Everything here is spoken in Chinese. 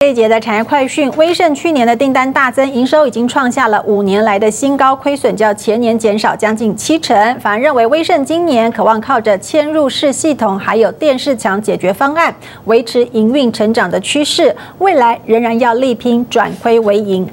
这一节的产业快讯威盛去年的订单大增营收已经创下了五年来的新高亏损较前年减少将近七成。反而认为威盛今年渴望靠着嵌入式系统还有电视墙解决方案维持营运成长的趋势未来仍然要力拼转亏为盈。